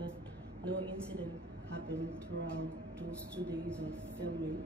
that no incident happened throughout those two days of filming.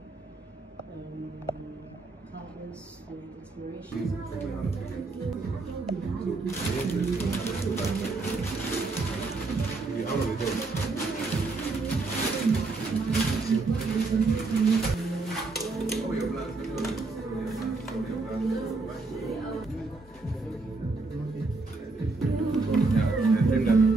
Um, partners with exploration.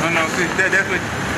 No, no, see,